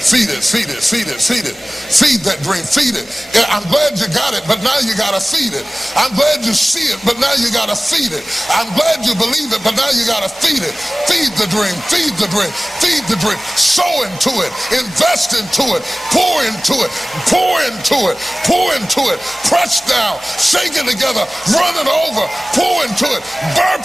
Feed it, feed it, feed it, feed it. Feed that dream, feed it. I'm glad you got it, but now you gotta feed it. I'm glad you see it, but now you gotta feed it. I'm glad you believe it, but now you gotta feed it. Feed the dream, feed the dream, feed the dream. Sow into it, invest into it, pour into it, pour into it, pour into it. Press down, shake it together, run it over, pour into it, burp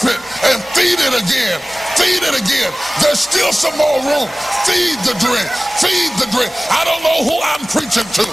it, and feed it again. Feed it again. There's still some more room. Feed the dream. Feed the dream. I don't know who I'm preaching to.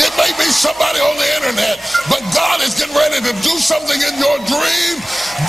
It may be somebody on the internet, but God is getting ready to do something in your dream.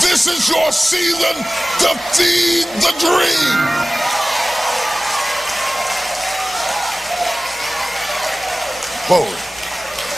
This is your season to feed the dream. Glory.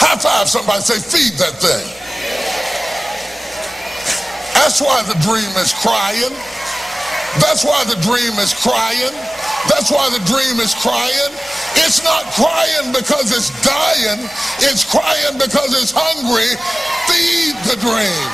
High five somebody, say, feed that thing. That's why the dream is crying. That's why the dream is crying. That's why the dream is crying. It's not crying because it's dying. It's crying because it's hungry. Feed the dream.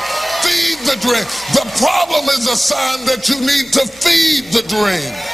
Feed the dream. The problem is a sign that you need to feed the dream.